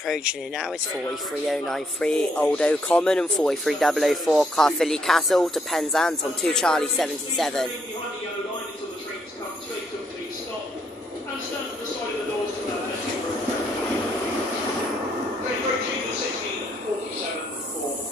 approaching it now. It's 43093 Old Common and 43004 Caerphilly Castle to Penzance on 2 Charlie 77.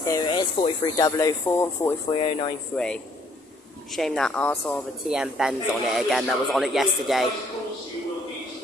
Here it is, 43004 and 43093. Shame that arsehole of a TM Benz on it again that was on it yesterday.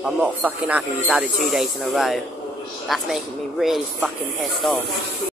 I'm not fucking happy he's had it two days in a row. That's making me really fucking pissed off.